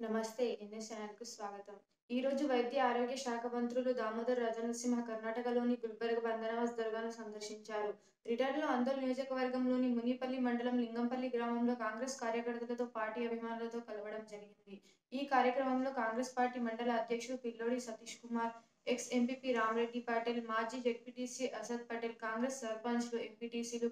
నమస్తే ఎన్ఎస్ ఛానల్కు స్వాగతం. ఈ రోజు వైద్య ఆరోగ్య శాఖ మంత్రులు దామోదర్ రాజనరసింహ కర్ణాటకలోని గుల్బర్గ బందనవాస్ దర్గాను సందర్శించారు. రిటైర్లో అందల్ నియోజకవర్గంలోని మునిపల్లి మండలం లింగంపల్లి గ్రామంలో కాంగ్రెస్ కార్యకర్తలతో పార్టీ అభిమానులతో కలవడం జరిగింది. ఈ కార్యక్రమంలో కాంగ్రెస్ పార్టీ మండల అధ్యక్షుడు పిల్లోడి సతీష్ కుమార్ ఎక్స్ ఎంపీపీ రామరెడ్డి పాటిల్ మాజీ జెడ్పీటీసీ అసద్ పటేల్ కాంగ్రెస్ సర్పంచ్లు ఎంపీటీసీలు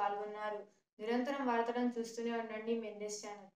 పాల్గొన్నారు. నిరంతరం వార్తలను చూస్తూనే ఉండండి మెండెస్ ఛానల్.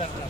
Thank you.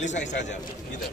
मिली साई साजा इधर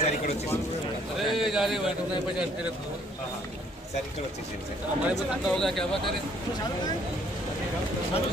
సార్ ఇక్కడ వచ్చేసి अरे गाड़ी बैठ नहीं बजा तेरे को సార్ ఇక్కడ వచ్చేసింది సార్ हमारे को धंधा होगा क्या बात करें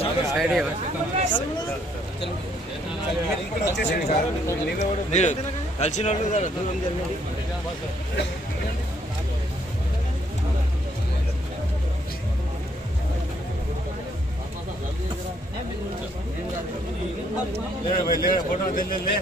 సార్ మీరు ఇక్కడ వచ్చేసింది సార్ కలిసిన వాళ్ళు ले भाई ले फ़ोटो दे ले ले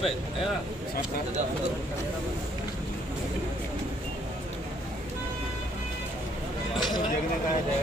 देखने का है।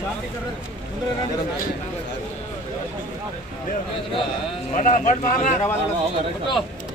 शांति कर फटाफट मारना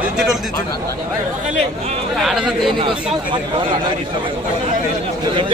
డిజిటల్ డిజిటల్ దేనికి వస్తుంది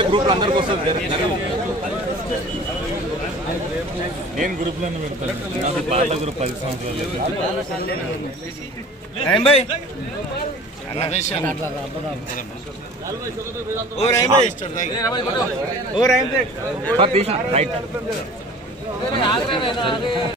గ్రూప్ అందరికి వస్తుంది నేను గ్రూప్ లో పెడతాను నాది పాత గ్రూప్ పది సంవత్సరాలు ఓ రాయ్ భాయ్ ఓ రాయ్ आगे